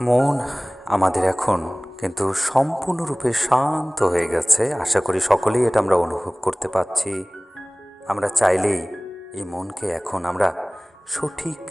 মন আমাদের এখন কিন্তু সম্পূর্ণরূপে শান্ত হয়ে গেছে। আশা করি সকলেই এটা আমরা অনুভব করতে পারছি। আমরা চাইলেই এই মনকে এখন আমরা সঠিক,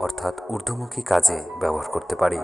অর্থাৎ ঊর্ধ্বমুখী কাজে ব্যবহার করতে পারি।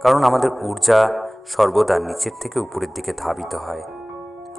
কারণ আমাদের ঊর্জা সর্বদা নিচের থেকে উপরের দিকে ধাবিত হয়।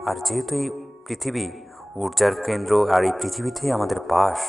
আর যেহেতু এই পৃথিবী ঊর্জার কেন্দ্র আর এই পৃথিবীতেই আমাদের বাস,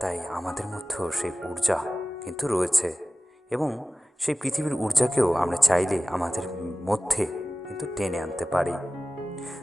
তাই আমাদের মধ্যেও সেই ঊর্জা কিন্তু রয়েছে। এবং সেই পৃথিবীর ঊর্জাকেও আমরা চাইলে আমাদের মধ্যে কিন্তু টেনে আনতে পারি।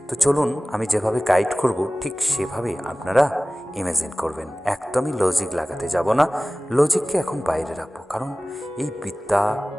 তো চলুন আমি যেভাবে গাইড করব, ঠিক সেভাবে আপনারা ইমাজিন করবেন। একদমই লজিক লাগাতে যাব না। লজিককে এখন বাইরে রাখব। কারণ এই বিদ্যা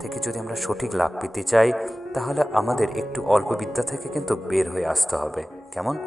থেকে যদি আমরা সঠিক লাভ পেতে চাই, তাহলে আমাদের একটু অল্প বিদ্যা থেকে কিন্তু বের হয়ে আসতে হবে। কেমন?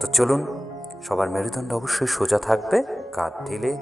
তো চলুন, সবার মেরুদণ্ড অবশ্যই সোজা থাকবে। কাঁধ ঢিলে,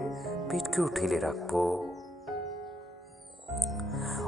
পিঠকেও ঢিলে রাখব।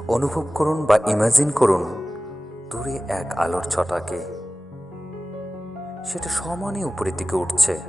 অনুভব করুন বা ইমাজিন করুন, দূরে এক আলোর ছটাকে। সেটা সমানে উপরের দিকে উঠছে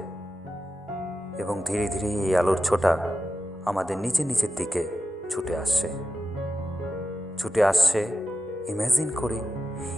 এবং ধীরে ধীরে এই আলোর ছোটা আমাদের নিজের নিজের দিকে ছুটে আসছে। ছুটে আসছে ইমাজিন করে।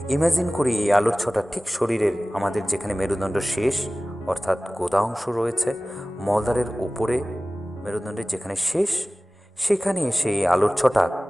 ইমাজিন করি এই আলোর ছটা ঠিক শরীরের আমাদের যেখানে মেরুদণ্ড শেষ, অর্থাৎ গোদা অংশ রয়েছে মলদারের উপরে মেরুদণ্ডের যেখানে শেষ, সেখানে এসে এই আলোর ছটা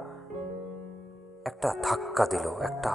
একটা ধাক্কা দিল, একটা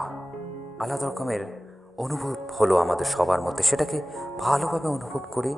আলাদা রকমের অনুভব হলো আমাদের সবার মধ্যে। সেটাকে ভালোভাবে অনুভব করি।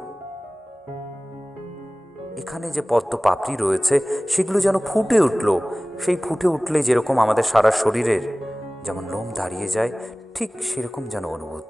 এখানে যে পদ্ম পাপড়ি রয়েছে, সেগুলো যেন ফুটে উঠল। সেই ফুটে উঠলে যেরকম আমাদের সারা শরীরের যেমন লোম দাঁড়িয়ে যায়, ঠিক সেরকম যেন অনুভূত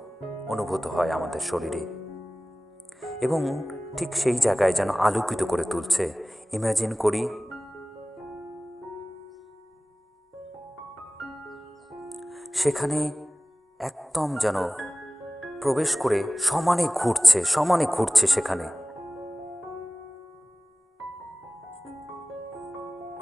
অনুভূত হয় আমাদের শরীরে। এবং ঠিক সেই জায়গায় যেন আলোকিত করে তুলছে। ইমাজিন করি সেখানে একদম যেন প্রবেশ করে সমানে ঘুরছে সমানে ঘুরছে সেখানে।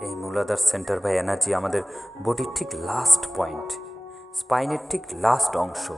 এই মূলাধার সেন্টার বা এনার্জি আমাদের বডির ঠিক লাস্ট পয়েন্ট স্পাইনের ঠিক লাস্ট অংশ।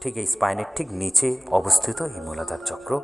ঠিক এই স্পাইনের ঠিক নিচে অবস্থিত এই মূলাধার চক্র।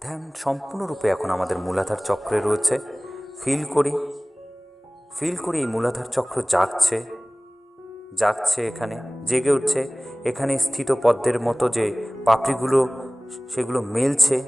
ধ্যান, সম্পূর্ণরূপে এখন আমাদের মূলাধার চক্রে রয়েছে। ফিল করি। ফিল করি এই মূলাধার চক্র জাগছে। জাগছে এখানে, জেগে উঠছে। এখানে স্থিত পদ্মের মতো যে পাপড়িগুলো, সেগুলো মেলছে।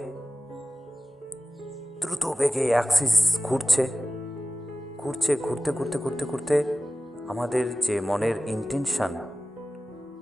দ্রুত বেগে অ্যাক্সিস ঘুরছে। ঘুরছে, ঘুরতে ঘুরতে ঘুরতে ঘুরতে আমাদের যে মনের ইন্টেনশন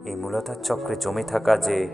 এই মূলধার চক্রে জমে থাকা যে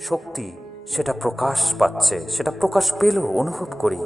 শক্তি, সেটা প্রকাশ পাচ্ছে, সেটা প্রকাশ পেল, অনুভব করি।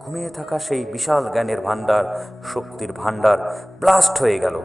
ঘুমিয়ে থাকা সেই বিশাল জ্ঞানের ভাণ্ডার, শক্তির ভাণ্ডার ব্লাস্ট হয়ে গেল।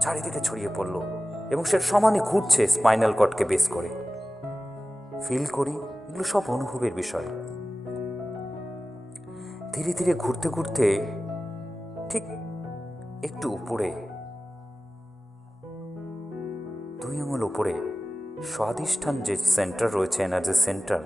চারিদিকে ছড়িয়ে পড়ল এবং সে সমানে ঘুরছে স্পাইনাল কর্ডকে বেস করে। ফিল করি, এগুলো সব অনুভবের বিষয়। ধীরে ধীরে ঘুরতে ঘুরতে ঠিক একটু উপরে, দুই আঙুল উপরে স্বাধিষ্ঠান যে সেন্টার রয়েছে, এনার্জি সেন্টার,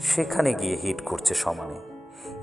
সেখানে গিয়ে হিট করছে সমানে।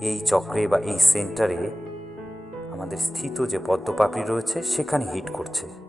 এই চক্রে বা এই সেন্টারে আমাদের স্থিত যে পদ্মপাপড়ি রয়েছে, সেখানে হিট করছে।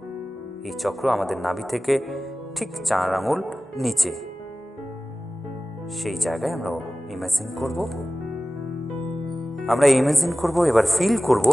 এই চক্র আমাদের নাভি থেকে ঠিক চার আঙুল নিচে। সেই জায়গায় আমরা ইমাজিন করব। আমরা ইমাজিন করব, এবার ফিল করব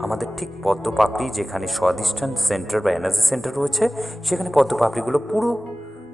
আমাদের ঠিক পদ্ম পাপড়ি যেখানে স্বাধিষ্ঠান সেন্টার বা এনার্জি সেন্টার রয়েছে, সেখানে পদ্ম পাপড়িগুলো পুরো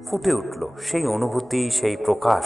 ফুটে উঠল। সেই অনুভূতি, সেই প্রকাশ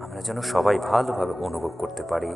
আমরা যেন সবাই ভালোভাবে অনুভব করতে পারি।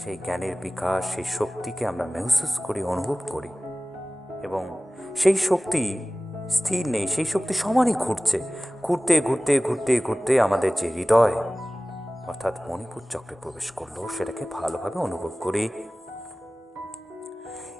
সেই জ্ঞানের বিকাশ, সেই শক্তিকে আমরা মেহসুস করি অনুভব করি। এবং সেই শক্তি স্থির নেই, সেই শক্তি সমানই ঘুরছে। ঘুরতে ঘুরতে ঘুরতে ঘুরতে আমাদের যে হৃদয়, অর্থাৎ মণিপুর চক্রে প্রবেশ করল, সেটাকে ভালোভাবে অনুভব করি।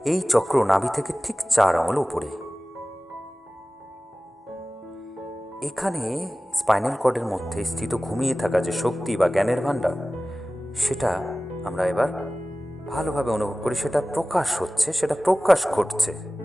এই চক্র নাভি থেকে ঠিক চার আঙুল উপরে। এখানে স্পাইনাল কর্ডের মধ্যে স্থিত ঘুমিয়ে থাকা যে শক্তি বা জ্ঞানের ভাণ্ডার, সেটা আমরা এবার ভালোভাবে অনুভব করি, সেটা প্রকাশ হচ্ছে, সেটা প্রকাশ ঘটছে।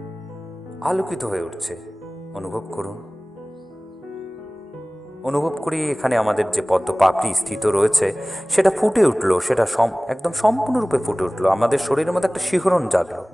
আলোকিত হয়ে উঠছে। অনুভব করুন। অনুভব করি এখানে আমাদের যে পদ্ম পাপড়ি স্থিত রয়েছে, সেটা ফুটে উঠল, সেটা সম, একদম সম্পূর্ণরূপে ফুটে উঠল। আমাদের শরীরের মধ্যে একটা শিহরণ জাগলো।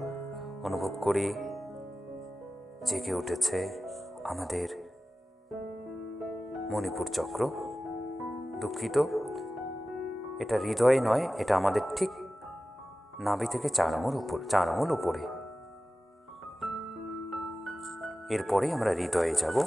অনুভব করি জেগে উঠেছে আমাদের মণিপুর চক্র। দুঃখিত, এটা হৃদয় নয়, এটা আমাদের ঠিক নাভি থেকে চার আঙুল উপর, চার আঙুল উপরে। এরপরে আমরা হৃদয়ে যাব।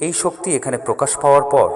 এই শক্তি এখানে প্রকাশ পাওয়ার পর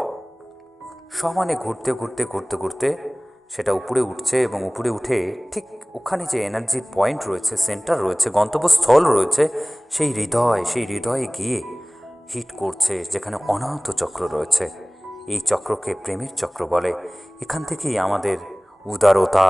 সমানে ঘুরতে ঘুরতে ঘুরতে ঘুরতে সেটা উপরে উঠছে এবং উপরে উঠে ঠিক ওখানে যে এনার্জির পয়েন্ট রয়েছে সেন্টার রয়েছে, গন্তব্যস্থল রয়েছে, সেই হৃদয়, সেই হৃদয়ে গিয়ে হিট করছে, যেখানে অনাহত চক্র রয়েছে। এই চক্রকে প্রেমের চক্র বলে। এখান থেকেই আমাদের উদারতা,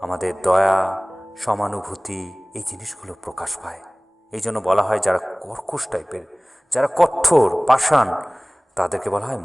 আমাদের দয়া, সমানুভূতি এই জিনিসগুলো প্রকাশ পায়। এই জন্য বলা হয় যারা কর্কশ টাইপের, যারা কঠোর, পাষাণ, তাদেরকে বলা হয়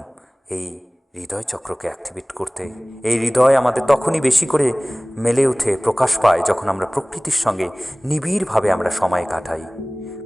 এই হৃদয় চক্রকে অ্যাক্টিভেট করতে। এই হৃদয় আমাদের তখনই বেশি করে মেলে উঠে, প্রকাশ পায় যখন আমরা প্রকৃতির সঙ্গে নিবিড়ভাবে আমরা সময় কাটাই।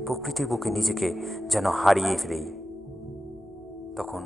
প্রকৃতির বুকে নিজেকে যেন হারিয়ে ফেলি। তখন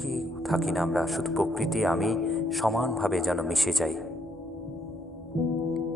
কি থাকি না আমরা, শুধু প্রকৃতি, আমি সমানভাবে যেন মিশে যাই।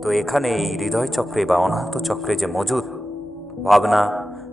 তো এখানে এই হৃদয় চক্রে বা অনাহত চক্রে যে মজুদ ভাবনা,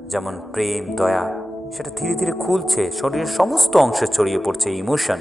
যেমন প্রেম, দয়া, সেটা ধীরে ধীরে খুলছে, শরীরের সমস্ত অংশে ছড়িয়ে পড়ছে ইমোশন,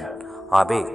আবেগ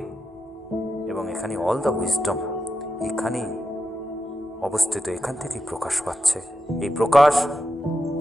এবং এখানে অল দ্য উইজডম এখানেই অবস্থিত, এখান থেকেই প্রকাশ পাচ্ছে। এই প্রকাশ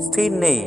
স্থির নেই,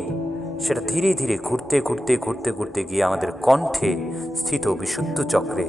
সেটা ধীরে ধীরে ঘুরতে ঘুরতে ঘুরতে ঘুরতে গিয়ে আমাদের কণ্ঠে স্থিত বিশুদ্ধ চক্রে,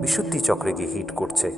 বিশুদ্ধি চক্রে গিয়ে হিট করছে।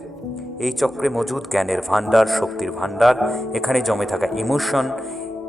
এই চক্রে মজুদ জ্ঞানের ভাণ্ডার, শক্তির ভাণ্ডার, এখানে জমে থাকা ইমোশন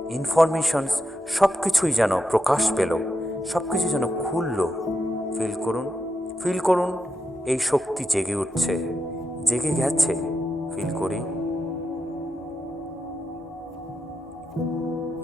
ইনফরমেশনস সব কিছুই যেন প্রকাশ পেল সব কিছু যেন খুলল। ফিল করুন ফিল করুন, এই শক্তি জেগে উঠছে, জেগে গেছে ফিল করি।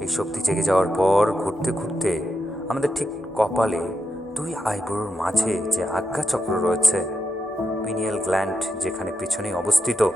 এই শক্তি জেগে যাওয়ার পর ঘুরতে ঘুরতে আমাদের ঠিক কপালে দুই আইব্রোর মাঝে যে আজ্ঞা চক্র রয়েছে পিনিয়াল গ্ল্যান্ড যেখানে পেছনে অবস্থিত,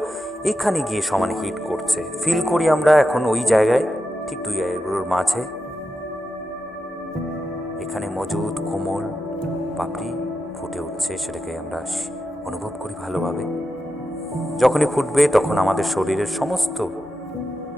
এখানে গিয়ে সমানে হিট করছে। ফিল করি আমরা এখন ওই জায়গায়, ঠিক দুই আইব্রোর মাঝে। এখানে মজুদ, কোমল, পাপড়ি ফুটে উঠছে, সেটাকে আমরা অনুভব করি ভালোভাবে। যখনই ফুটবে তখন আমাদের শরীরের সমস্ত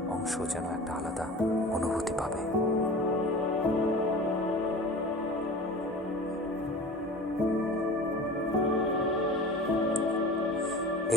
অংশ যেন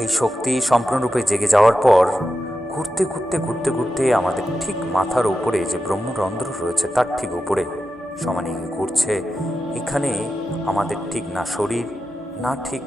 এই শক্তি সম্পূর্ণরূপে জেগে যাওয়ার পর ঘুরতে ঘুরতে ঘুরতে ঘুরতে আমাদের ঠিক মাথার উপরে যে ব্রহ্মরন্ধ্র রয়েছে তার ঠিক উপরে সমানে ঘুরছে। এখানে আমাদের ঠিক না শরীর, না ঠিক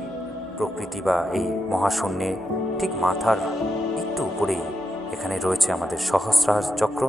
প্রকৃতি বা এই মহাশূন্যে, ঠিক মাথার একটু উপরেই এখানে রয়েছে আমাদের সহস্রার চক্র।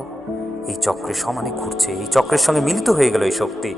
এই চক্রে সমানে ঘুরছে, এই চক্রের সঙ্গে মিলিত হয়ে গেল এই শক্তি।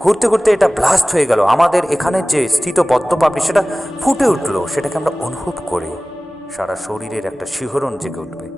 ঘুরতে ঘুরতে এটা ব্লাস্ট হয়ে গেল। আমাদের এখানে যে স্থিত পদ্মপাপড়ি সেটা ফুটে উঠল। সেটাকে আমরা অনুভব করি। সারা শরীরের একটা শিহরণ জেগে উঠবে।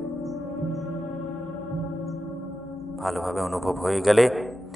ভালোভাবে অনুভব হয়ে গেলে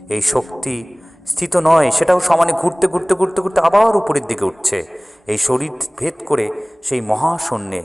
এই শক্তি স্থিত নয়, সেটাও সমানে ঘুরতে ঘুরতে ঘুরতে ঘুরতে আবার উপরের দিকে উঠছে। এই শরীর ভেদ করে সেই মহাশূন্যে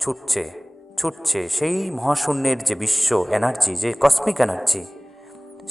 ছুটছে। ছুটছে, সেই মহাশূন্যের যে বিশ্ব এনার্জি যে কসমিক এনার্জি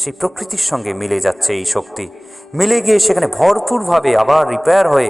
সেই প্রকৃতির সঙ্গে মিলে যাচ্ছে এই শক্তি। মিলে গিয়ে সেখানে ভরপুরভাবে আবার রিপেয়ার হয়ে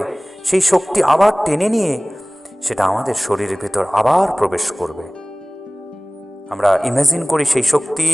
সেই শক্তি আবার টেনে নিয়ে সেটা আমাদের শরীরের ভেতর আবার প্রবেশ করবে। আমরা ইমাজিন করি সেই শক্তি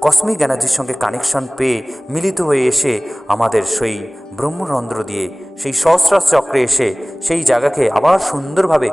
কসমিক এনার্জির সঙ্গে কানেকশন পেয়ে মিলিত হয়ে এসে আমাদের সেই ব্রহ্মরন্ধ্র দিয়ে, সেই সহস্রার চক্রে এসে সেই জায়গাকে আবার সুন্দরভাবে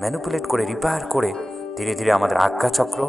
ম্যানুপুলেট করে রিপেয়ার করে ধীরে ধীরে আমাদের আজ্ঞাচক্র,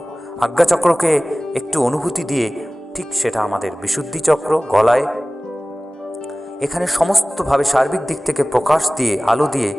আজ্ঞাচক্রকে একটু অনুভূতি দিয়ে ঠিক সেটা আমাদের বিশুদ্ধি চক্র গলায় এখানে সমস্তভাবে সার্বিক দিক থেকে প্রকাশ দিয়ে, আলো দিয়ে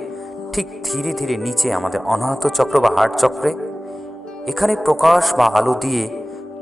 ঠিক ধীরে ধীরে নিচে আমাদের অনাহত চক্র বা হার্ট চক্রে এখানে প্রকাশ বা আলো দিয়ে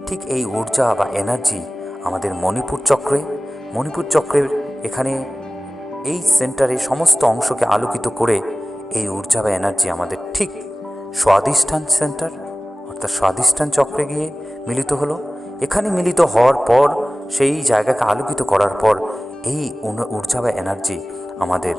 ঠিক এই ঊর্জা বা এনার্জি আমাদের মণিপুর চক্রে, মণিপুর চক্রের এখানে এই সেন্টারে সমস্ত অংশকে আলোকিত করে এই ঊর্জা বা এনার্জি আমাদের ঠিক স্বাদিষ্ঠান সেন্টার, অর্থাৎ স্বাদিষ্ঠান চক্রে গিয়ে মিলিত হলো। এখানে মিলিত হওয়ার পর, সেই জায়গাকে আলোকিত করার পর এই ঊর্জা বা এনার্জি আমাদের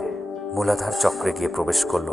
মূলাধার চক্রে গিয়ে প্রবেশ করল।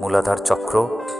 মূলাধার চক্র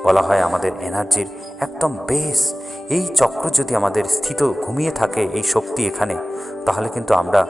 বলা হয় আমাদের এনার্জির একদম বেস এই চক্র যদি আমাদের স্থিত ঘুমিয়ে থাকে, এই শক্তি এখানে, তাহলে কিন্তু আমরা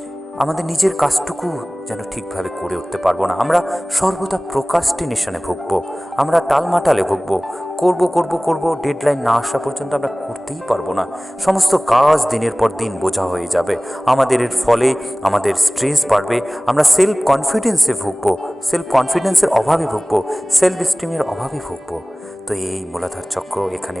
আমাদের নিজের কাজটুকু যেন ঠিকভাবে করে উঠতে পারব না। আমরা সর্বদা প্রোকাস্টিনেশনে ভুগবো। আমরা টালমাটালে ভুগবো। করব করব করব ডেডলাইন না আসা পর্যন্ত আমরা করতেই পারব না। সমস্ত কাজ দিনের পর দিন বোঝা হয়ে যাবে। আমাদের এর ফলে আমাদের স্ট্রেস বাড়বে। আমরা সেলফ কনফিডেন্সে ভুগবো। সেলফ কনফিডেন্সের অভাবে ভুগবো। সেলফ স্টিমের অভাবে ভুগবো। তো এই মূলাধার চক্র, এখানে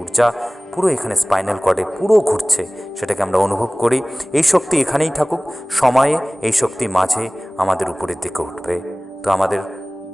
ঊর্জা, পুরো এখানে স্পাইনাল কর্ডে পুরো ঘুরছে, সেটাকে আমরা অনুভব করি। এই শক্তি এখানেই থাকুক, সময়ে এই শক্তি মাঝে আমাদের উপরের দিকে উঠবে। তো আমাদের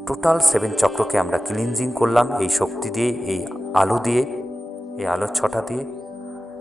টোটাল সেভেন চক্রকে আমরা ক্লিনজিং করলাম, এই শক্তি দিয়ে, এই আলো দিয়ে, এই আলোর ছটা দিয়ে।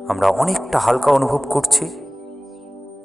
আমরা অনেকটা হালকা অনুভব করছি।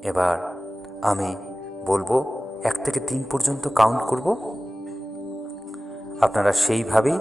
এবার আমি বলব, এক থেকে তিন পর্যন্ত কাউন্ট করব। আপনারা সেইভাবেই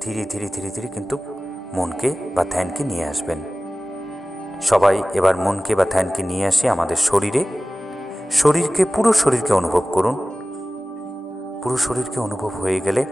ধীরে ধীরে ধীরে ধীরে কিন্তু মনকে বা ধ্যানকে নিয়ে আসবেন। সবাই এবার মনকে বা ধ্যানকে নিয়ে আসে আমাদের শরীরে। শরীরকে, পুরো শরীরকে অনুভব করুন। পুরো শরীরকে অনুভব হয়ে গেলে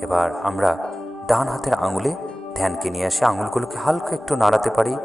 এবার আমরা ডান হাতের আঙুলে ধ্যানকে নিয়ে আসি। আঙুলগুলোকে হালকা একটু নাড়াতে পারি।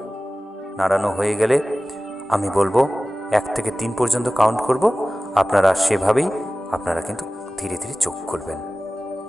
নাড়ানো হয়ে গেলে আমি বলব, এক থেকে তিন পর্যন্ত কাউন্ট করব। আপনারা সেভাবেই আপনারা কিন্তু ধীরে ধীরে চোখ খুলবেন।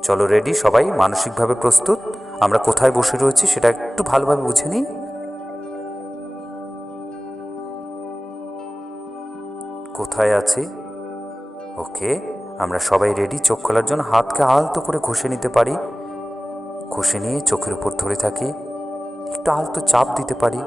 চলো রেডি সবাই মানসিকভাবে প্রস্তুত? আমরা কোথায় বসে রয়েছি সেটা একটু ভালোভাবে বুঝে নিই। কোথায় আছি? ওকে, আমরা সবাই রেডি চোখ খোলার জন্য হাতকে আলতো করে ঘষে নিতে পারি। ঘষে নিয়ে চোখের উপর ধরে থাকি। একটু আলতো চাপ দিতে পারি।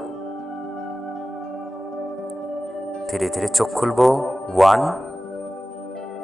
ধীরে ধীরে চোখ খুলবো। ওয়ান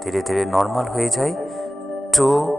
ধীরে ধীরে নর্মাল হয়ে যায় টু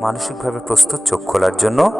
মানসিকভাবে প্রস্তুত চোখ খোলার জন্য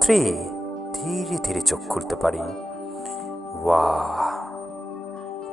থ্রি, ধীরে ধীরে চোখ খুলতে পারি। ওয়া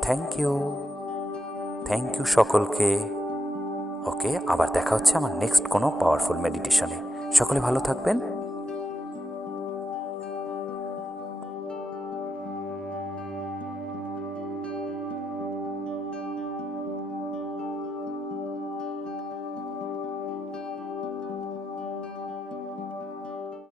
থ্যাংক ইউ। থ্যাংক ইউ সকলকে। ওকে, আবার দেখা হচ্ছে আমার নেক্সট কোনো পাওয়ারফুল মেডিটেশনে। সকলে ভালো থাকবেন।